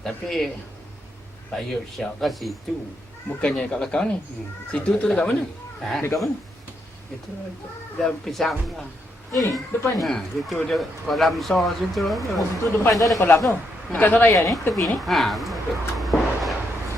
tapi Bayu Syak ke situ. Bukannya kat belakang ni. Hmm. Situ tu dekat mana? Ha? Dekat mana? Itu dalam pisang lah. Ni, depan ni. Ha, itu dia kolam so situ Oh, ada. situ depan tu ada kolam tu. Dekat Ha. Soraya ni, tepi ni. Ha, betul.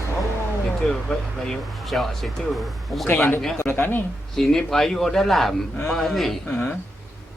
Oh. Itu Ba- Bayu Syak situ. Oh, bukan yang Sebabnya dekat belakang ni. Sini berayu dalam. Ah, Ha. ni. Ha.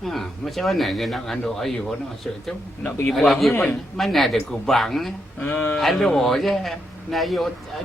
Ha, macam mana dia nak ngandung ayu nak masuk tu? Nak pergi buang Lagi ni. pun, mana ada kubang ni? Ha. Halo je. Nak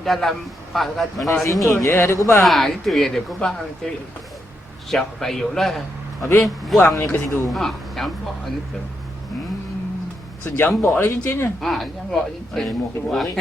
dalam pas kat Mana pas sini tu. je ada kubang. Ha, itu ya ada kubang. Itu syak bayu lah. Habis buang ni ke situ. Ha, campak itu. Hmm. Sejambak lah cincinnya. Ha, campak je. Eh, moh kita balik.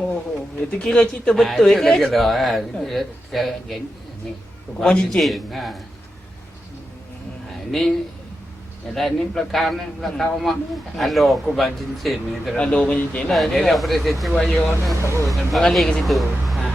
Oh, itu kira cerita betul ha, ke? Itu lah. Ha, Ni. Ha. ha, ni ni belakang ni, belakang rumah ni. Halo kubang cincin ni. terus. Kalau punya cincin lah. Ha, dia daripada situ ayu ni. Terus nampak. Mengalir ke situ. Ha.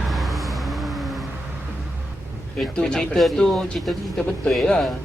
Itu cerita tu, cerita tu cerita betul lah.